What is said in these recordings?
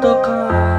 とか。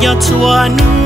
Nhớ chua nương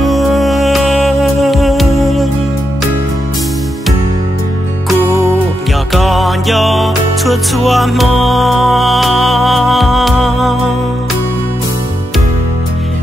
cô nhớ con nhớ chua chua mò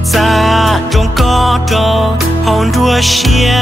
ra trong có trò hòn đua xia.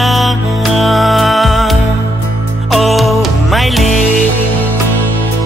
Oh, Ô mai lì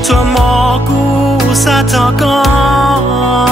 chua mò cú xa cho con.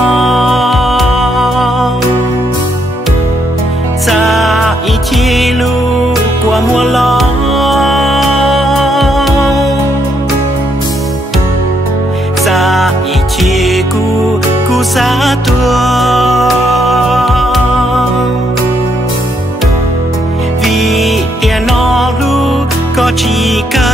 Ý chi lu của mùa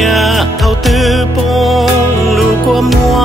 Gia thâu tư bông lù qua mua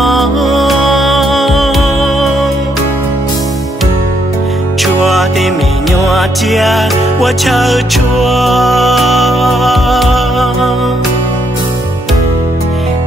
chùa thì mì nhòa chia qua chờ chùa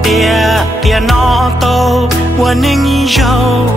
tia tia nó tô qua ninh dâu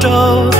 舟。